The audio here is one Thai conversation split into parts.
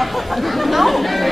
ชี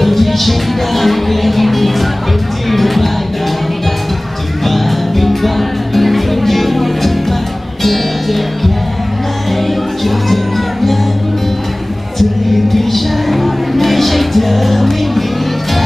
คนที่ฉันได้เป็นเป็นที่ระบายน้ำตาจะมาเป็นวันเป็นยืนทำไมเธอจะแค่ไหนจะเธออย่างนั้นเธออยู่ที่ฉันไม่ใช่เธอไม่มีใคร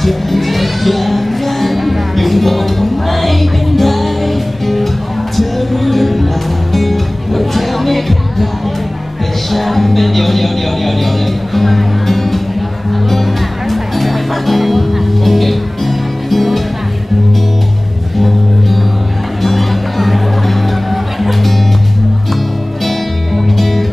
เธอจะอย่างนั้นยังบอกว่าไม่เป็นไรเธอรู้หรือเปล่าว่าเธอไม่เป็นไรแต่ฉันเป็นเดียวเดียวเดียวเดียว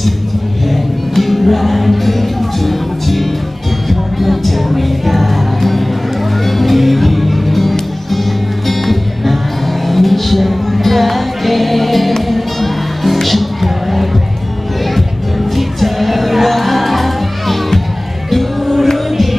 สิ่งที่เห็นยิ่งแรงขึ้นทุกทีที่คบแล้วเธอไม่ได้ไม่ดีนานฉันรักเองฉันเคยเป็นเคยเป็นคนที่เธอรักรู้รู้ดี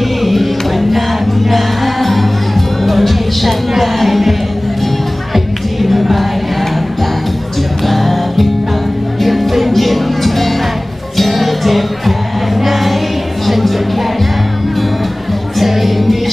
ว่านานนานคนที่ฉันได้เป็นเป็นที่ระบาย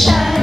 ยั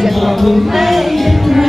จะบอกว่าไม่เป็นไร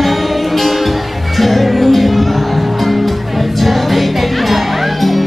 เธอรู้หรือเปล่าว่าเธอไม่เป็นไร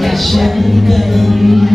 แต่ฉันเป็น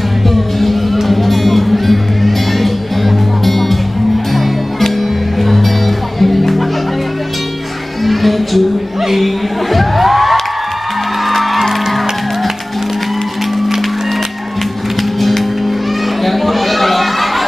แ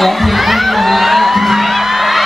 ร้องร้องเพลงที่นี่นะ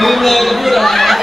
ลืมเลยจะพูดอะไรนะ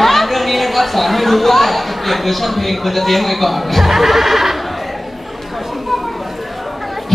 งานเรื่องนี้นะครับสอนให้รู้ว่าจะเปลี่ยนเวอร์ชันเพลงควรจะเตรียมไว้ก่อน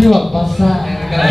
พี่บอกบัสซ่าอะไรก็ได้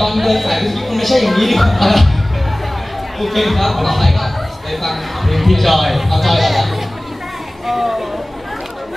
ตอนเดินสายวิทยุมันไม่ใช่อย่างนี้นี่ครับโอเคครับต่อไปก็ไปฟังเพลงพี่จอยเอาจอยก่อนนะ